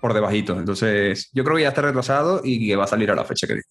por debajito. Entonces, yo creo que ya está retrasado y que va a salir a la fecha que dijo.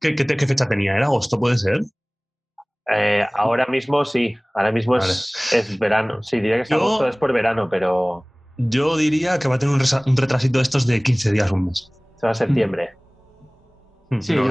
¿Qué, qué, fecha tenía? ¿Era agosto, puede ser? Eh, ahora mismo sí, ahora mismo es, verano. Sí, diría que es agosto, es por verano, pero... Yo diría que va a tener un, retrasito de estos de 15 días, un mes. Se va a septiembre. Mm. Sí, yo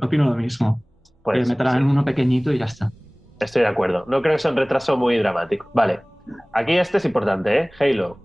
opino, lo mismo. Pues, me traen uno pequeñito y ya está. Estoy de acuerdo. No creo que sea un retraso muy dramático. Vale. Aquí este es importante, ¿eh? Halo.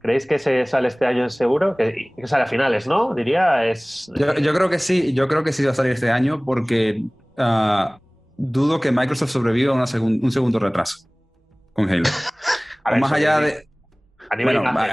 ¿Creéis que se sale este año seguro? Que, sale a finales, ¿no? Diría es. Yo, creo que sí, yo creo que sí va a salir este año porque ah, dudo que Microsoft sobreviva a un segundo retraso con Halo. más allá de.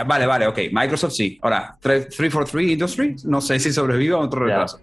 Vale, vale, ok. Microsoft sí. Ahora, 343 Industries, no sé si sobrevive a otro retraso.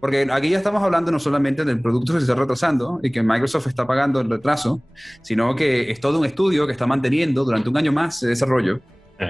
Porque aquí ya estamos hablando no solamente del producto que se está retrasando y que Microsoft está pagando el retraso, sino que es todo un estudio que está manteniendo durante un año más de desarrollo,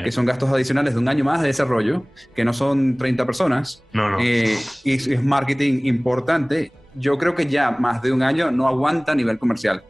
que son gastos adicionales de un año más de desarrollo, que no son 30 personas. No, no. Eh, y es marketing importante. Yo creo que ya más de un año no aguanta a nivel comercial.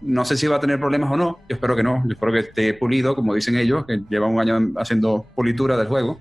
No sé si va a tener problemas o no, yo espero que no, yo espero que esté pulido, como dicen ellos, que lleva un año haciendo pulitura del juego,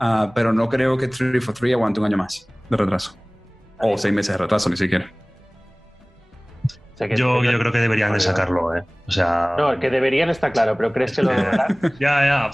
uh, pero no creo que 343 aguante un año más de retraso. O seis meses de retraso, ni siquiera. yo, yo creo que deberían de sacarlo, ¿eh? O sea... No, que deberían está claro, pero ¿crees que lo deberán? ya, ya.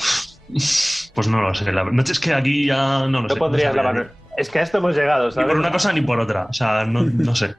Pues no lo sé. no, es que aquí ya no lo no sé. Pondrías la mano. Es que a esto hemos llegado, ¿sabes? Ni por una cosa ni por otra. O sea, no, no sé.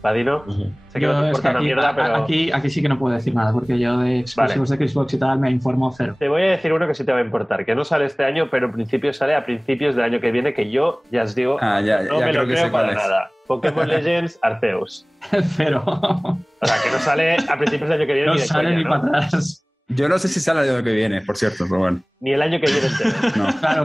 Padino, sé que no te importa aquí, mierda, pero... Aquí, aquí, sí que no puedo decir nada, porque yo de exclusivos de Xbox y tal me informo cero. Te voy a decir uno que sí te va a importar, que no sale este año, pero en principio sale a principios del año que viene, que yo ya os digo, ah, ya, no ya me creo lo que creo para nada. Pokémon Legends Arceus. Cero. O sea, que no sale a principios del año que viene. No ni sale ni para atrás. Yo no sé si sale el año que viene, por cierto, pero bueno. Ni el año que viene entero. no. Claro,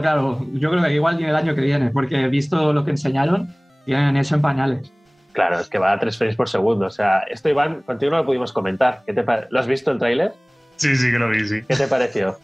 claro. Yo creo que igual ni el año que viene, porque he visto lo que enseñaron, tienen eso en pañales. Claro, es que va a 3 frames por segundo. O sea, esto, Iván, contigo no lo pudimos comentar. ¿Qué te ¿Lo has visto el tráiler? Sí, sí que lo vi, sí. ¿Qué te pareció?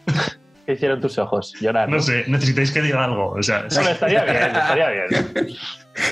¿Qué hicieron tus ojos? Llorar. No, sé, necesitáis que diga algo. O sea, no, estaría bien, estaría bien.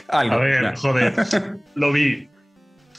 a ver, joder, lo vi.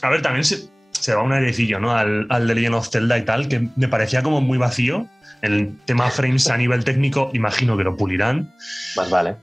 A ver, también se, se va un airecillo, ¿no? Al, al de Legend of Zelda y tal, que me parecía como muy vacío. El tema frames a nivel técnico, imagino que lo pulirán. Más vale.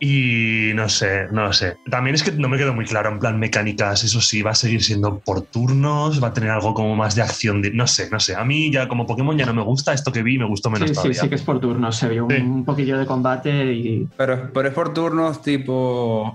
Y no sé, no lo sé. También es que no me quedó muy claro en plan mecánicas, eso sí, va a seguir siendo por turnos, va a tener algo como más de acción, de, no sé, no sé. A mí ya como Pokémon ya no me gusta, esto que vi me gustó menos sí, todavía. Sí, sí que es por turnos, se vio un, poquillo de combate y... Pero, pero es por turnos tipo...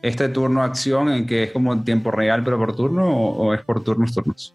este turno acción en que es como en tiempo real pero por turno o, es por turnos turnos?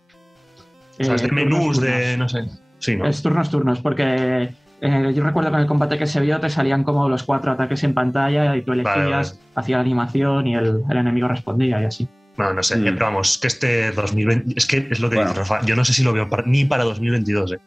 o sea, es de eh, menús de, no sé. Sí, ¿no? Es turnos turnos porque eh, yo recuerdo que en el combate que se vio te salían como los cuatro ataques en pantalla y tú elegías, hacía la animación y el, enemigo respondía y así. Bueno, no sé, mm. pero vamos, que este 2020, es que es lo que dice Rafa, yo no sé si lo veo ni para 2022. Eh.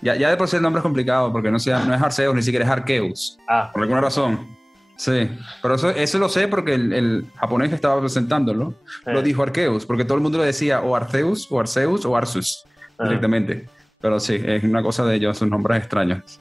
Ya, ya de por sí el nombre es complicado, porque no, sea, no es Arceus, ni siquiera es Arceus. Ah. Por alguna razón. Sí, pero eso, eso lo sé porque el, japonés que estaba presentándolo lo dijo Arceus, porque todo el mundo le decía o Arceus, o Arceus, o Arceus ah. directamente. Pero sí, es una cosa de ellos, sus nombres extraños.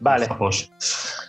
Vale.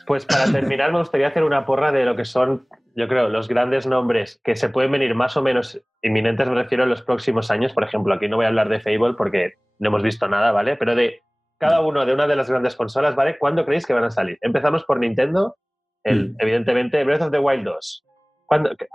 Pues para terminar, me gustaría hacer una porra de lo que son, yo creo, los grandes nombres que se pueden venir más o menos inminentes, me refiero a los próximos años. Por ejemplo, aquí no voy a hablar de Fable porque no hemos visto nada, ¿vale? Pero de cada uno de una de las grandes consolas, ¿vale? ¿Cuándo creéis que van a salir? Empezamos por Nintendo, el, mm. evidentemente, Breath of the Wild 2.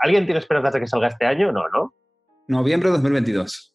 ¿Alguien tiene esperanzas de que salga este año? No, ¿no? Noviembre de 2022.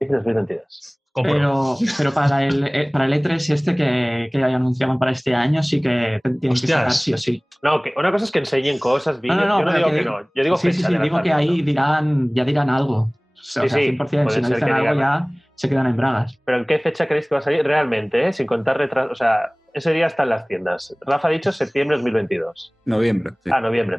2022. Pero, pero para, el, eh, para el E3 este que, que anunciaban para este año sí que tienen que sacar sí o sí. No, que una cosa es que enseñen cosas, vídeos, yo no digo que, no. Yo digo sí, sí, sí, digo que ahí dirán, ya dirán algo. O sea, sí, 100%, si no dicen algo ya se quedan en bragas. Pero ¿en qué fecha creéis que va a salir realmente? Eh? Sin contar retrasos, o sea, ese día está en las tiendas. Rafa ha dicho septiembre de 2022. Noviembre. Ah, noviembre,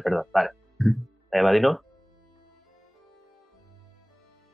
perdón. Vale. ¿Evadino?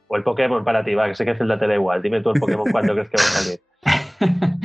O el Pokémon para ti, va, que sé que Zelda te da igual. Dime tú el Pokémon cuándo crees que va a salir.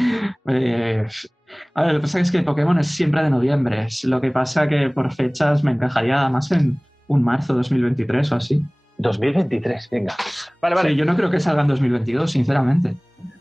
Pues, a ver, lo que pasa es que el Pokémon es siempre de noviembre. Lo que pasa que por fechas me encajaría más en un marzo 2023 o así. 2023, venga. Vale, vale. yo no creo que salga en 2022, sinceramente.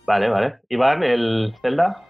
Vale, vale. Iván, ¿el Zelda?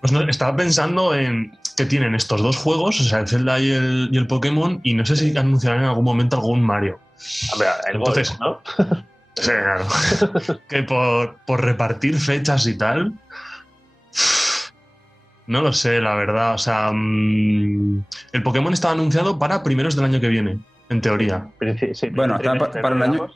Pues estaba pensando en que tienen estos dos juegos, o sea, el Zelda y el, y el Pokémon, y no sé si anunciarán en algún momento algún Mario. A ver, el Entonces, ¿no? Sí, claro. que por, repartir fechas y tal. No lo sé, la verdad. O sea, mm, el Pokémon estaba anunciado para primeros del año que viene, en teoría. bueno, está para, el año.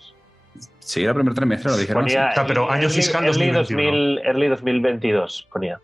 Sí, era el primer trimestre, lo dijeron. pero año fiscal early, 2000, early 2022 ponía.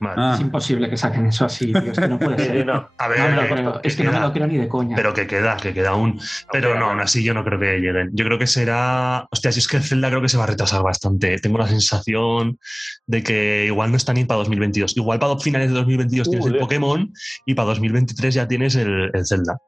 Ah. Es imposible que saquen eso así, tío. Es que no puede ser. A ver, es que no me lo creo ni de coña. Pero que queda, que queda aún. Pero no, aún así yo no creo que lleguen. Yo creo que será. Hostia, si es que el Zelda creo que se va a retrasar bastante. Tengo la sensación de que igual no está ni para 2022. Igual para finales de 2022 tienes el Pokémon y para 2023 ya tienes el, el Zelda.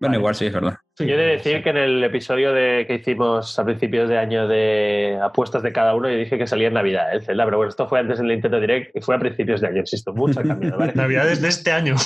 Bueno, igual sí, es verdad. Yo he de decir que en el episodio de, que hicimos a principios de año de apuestas de cada uno, yo dije que salía en Navidad el Zelda, pero bueno, esto fue antes del Nintendo Direct y fue a principios de año, insisto, mucho ha cambiado, ¿vale? Navidades de este año.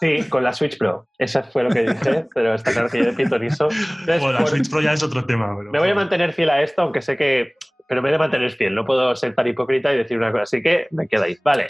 Sí, con la Switch Pro. Eso fue lo que dije, pero está claro que yo pitonizo. Bueno, la Switch Pro ya es otro tema. me voy a mantener fiel a esto, aunque sé que pero me he de mantener fiel, no puedo ser tan hipócrita y decir una cosa, así que me quedo ahí. Vale,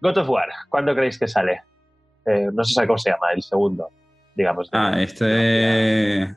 God of War, ¿cuándo creéis que sale? Eh, no sé cómo se llama, el segundo digamos. Ah, este...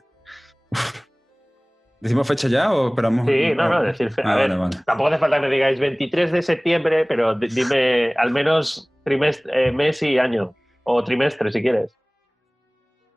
¿Decimos fecha ya o esperamos? Sí, no, no, decir fecha. Ah, tampoco hace falta que me digáis 23 de septiembre, pero dime al menos trimestre, eh, mes y año. O trimestre, si quieres.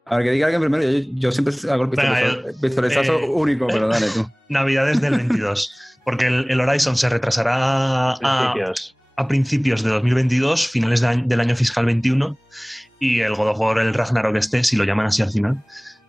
A ver, que diga alguien primero. Yo, siempre hago el pistoletazo eh, único, pero dale tú. Navidades del 22. porque el, Horizon se retrasará a, a, principios de 2022, finales del año fiscal 21 y el God of War, el Ragnarok este, si lo llaman así al final,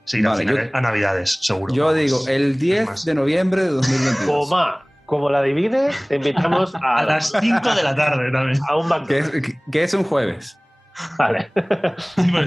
se irá a, Navidades, seguro. Yo digo, el 10 de noviembre de 2022. Toma, como la divide, te invitamos a, a las 5 de la tarde también. A un banco. Que es, un jueves. Vale.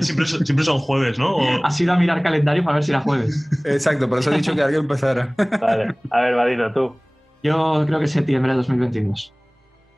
siempre, siempre, son jueves, ¿no? Ha sido a mirar calendario para ver si era jueves. Exacto, por eso he dicho que alguien empezara. Vale. A ver, Vadino, tú. Yo creo que septiembre de 2022.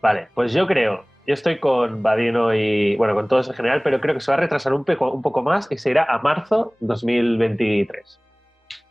Vale, pues yo creo yo estoy con Badino y, bueno, con todos en general, pero creo que se va a retrasar un, poco, un poco más y se irá a marzo 2023.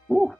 Uh,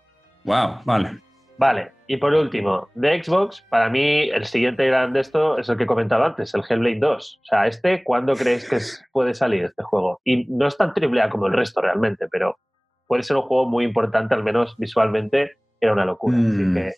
wow, vale. Vale, y por último, de Xbox, para mí el siguiente gran de esto es el que he comentado antes, el Hellblade 2. O sea, este, ¿cuándo creéis que puede salir este juego? Y no es tan triple A como el resto realmente, pero puede ser un juego muy importante, al menos visualmente, era una locura. Así mm. que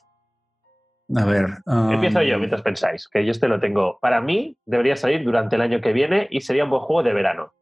a ver. Empiezo yo mientras pensáis, que yo este lo tengo. Para mí, debería salir durante el año que viene y sería un buen juego de verano.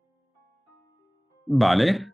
Vale,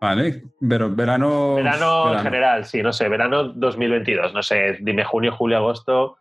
vale. Pero verano. Verano, en general, sí, no sé, verano 2022, no sé, dime junio, julio, agosto.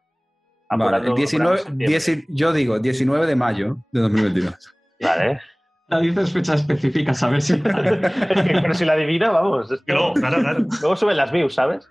Vale, 19, yo digo 19 de mayo de 2022. Vale. No dices fecha específica, a ver si. pero si la adivina, vamos. claro, claro. Luego suben las views, ¿sabes?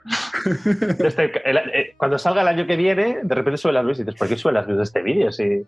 Este, eh, cuando salga el año que viene, de repente suben las views y dices, ¿por qué suben las views de este vídeo? Si...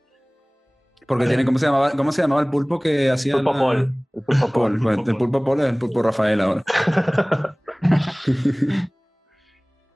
Porque tiene, ¿cómo se, llamaba, ¿cómo se llamaba el pulpo que hacía? Pulpo Paul. El pulpo Paul. El pulpo Paul es el pulpo Rafael ahora.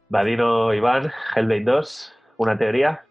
Vadino Iván, Hellblade 2, ¿una teoría?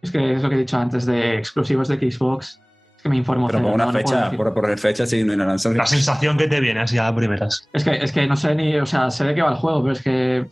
Es que es lo que he dicho antes de exclusivos de Xbox que me informo. Pero por una fecha, por, por, fecha sí, no hay nada. La sensación que te viene así a primeras. Es que, es que no sé ni, o sea, sé de qué va el juego, pero es que.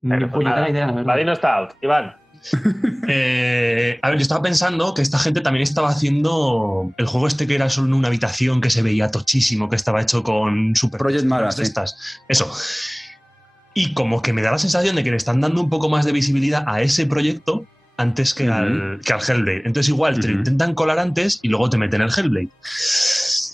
ni pues la idea, Vadino está out. Iván. eh, a ver, yo estaba pensando que esta gente también estaba haciendo el juego este que era solo en una habitación que se veía tochísimo, que estaba hecho con super Project Mara, sí. estas. Eso. Y como que me da la sensación de que le están dando un poco más de visibilidad a ese proyecto antes que, al, que al Hellblade. Entonces igual te lo intentan colar antes y luego te meten el Hellblade.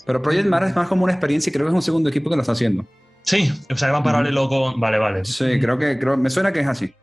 Pero Project Mara es más como una experiencia y creo que es un segundo equipo que lo está haciendo. Sí, o sea, van paralelo con... Vale, vale. Sí, creo que... Creo, me suena que es así.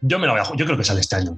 Yo me lo voy a Yo creo que sale este año.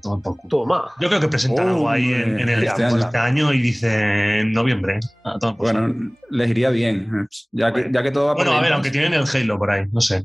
Toma. Yo creo que presentan algo ahí en, el este, este año. y dicen noviembre. Ah, bueno, les iría bien. Ya que, ya que todo va Bueno, a ver, aunque tienen el Halo por ahí, no sé.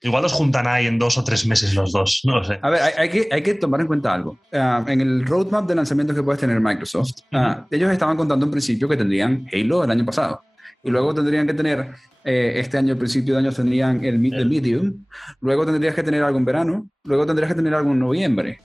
Igual los juntan ahí en dos o tres meses los dos, no lo sé. A ver, hay, que, hay que, tomar en cuenta algo. Ah, en el roadmap de lanzamiento que puedes tener Microsoft, ah, ellos estaban contando en principio que tendrían Halo el año pasado. Y luego tendrían que tener, eh, este año, al principio de año, tendrían el, Medium. Luego tendrías que tener algo en verano. Luego tendrías que tener algo en noviembre.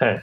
Eh.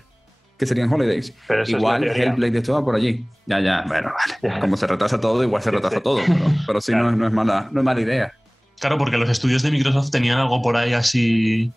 Que serían holidays. igual Hellblade estaba por allí. Ya, ya, bueno, vale. Como se retrasa todo, igual se retrasa todo. Pero, sí, no, no, es mala, no es mala idea. Claro, porque los estudios de Microsoft tenían algo por ahí así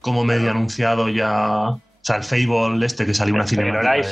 como medio anunciado ya. O sea, el Fable este que salió una cinemática.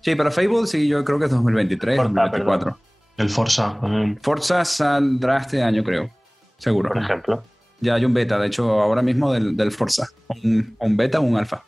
Sí, pero Fable sí, yo creo que es 2023, 2024. El Forza. Forza saldrá este año, creo. Seguro. Por ejemplo. Ya hay un beta, de hecho, ahora mismo del, del Forza. Un, un beta o un alfa.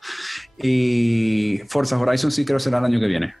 Y Forza Horizon sí creo será el año que viene.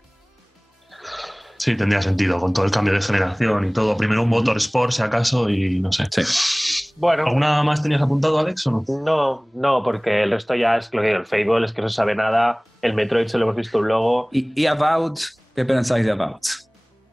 Sí, tendría sentido con todo el cambio de generación y todo. Primero un Motorsport, si acaso, y no sé. Sí. Bueno. ¿Alguna más tenías apuntado, Alex, o no? No, no, porque el resto ya es lo que el Fable, es que no se sabe nada. El Metroid se lo hemos visto un logo. ¿Y, y About? ¿Qué pensáis de About?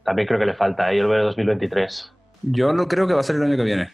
También creo que le falta, ¿eh? yo lo veo 2023. Yo no creo que va a ser el año que viene.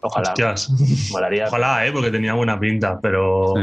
Ojalá. Hostias. Molaría. Ojalá, ¿eh? porque tenía buena pinta, pero.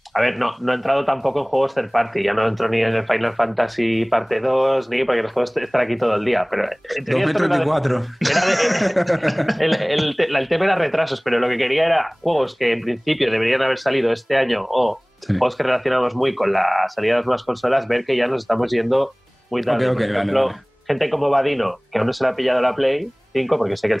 A ver, no, no ha entrado tampoco en juegos third party, ya no entro ni en el Final Fantasy parte 2, ni porque los juegos están aquí todo el día. Pero 2034. el, el, el, tema era retrasos, pero lo que quería era juegos que en principio deberían haber salido este año o juegos que relacionamos muy con la salida de las nuevas consolas, ver que ya nos estamos yendo muy tarde. Por ejemplo, gente como Vadino, que aún no se le ha pillado la Play 5, porque sé que él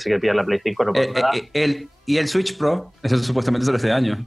sigue pillando la Play 5, no pasa eh, nada. Eh, el, y el Switch Pro, eso supuestamente es de este año.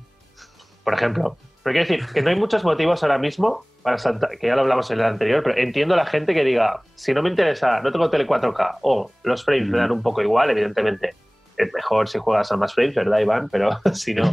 Por ejemplo. Pero quiero decir que no hay muchos motivos ahora mismo para saltar, que ya lo hablamos en el anterior, pero entiendo a la gente que diga, si no me interesa, no tengo tele 4K o los frames me dan un poco igual, evidentemente es mejor si juegas a más frames, ¿verdad, Iván? Pero si no,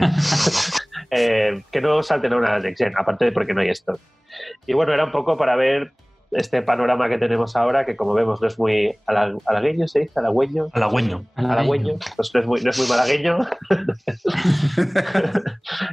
eh, que no salten a una Next Gen, aparte de porque no hay esto. Y bueno, era un poco para ver este panorama que tenemos ahora, que como vemos no es muy halagueño, ¿se dice? Halagüeño. Halagüeño. Halagüeño. Pues no es muy, no es muy malagueño.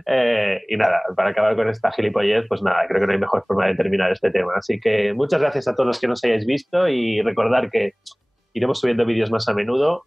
Eh, y nada, para acabar con esta gilipollez, pues nada, creo que no hay mejor forma de terminar este tema. Así que muchas gracias a todos los que nos hayáis visto y recordar que iremos subiendo vídeos más a menudo.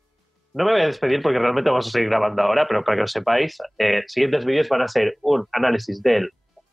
No me voy a despedir porque realmente vamos a seguir grabando ahora, pero para que lo sepáis, eh, siguientes vídeos van a ser un análisis del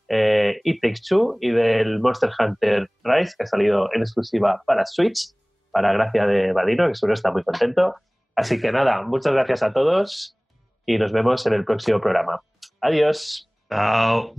eh, It Takes Two y del Monster Hunter Rise, que ha salido en exclusiva para Switch, para gracia de Vadino, que seguro está muy contento. Así que nada, muchas gracias a todos y nos vemos en el próximo programa. Adiós. Chao.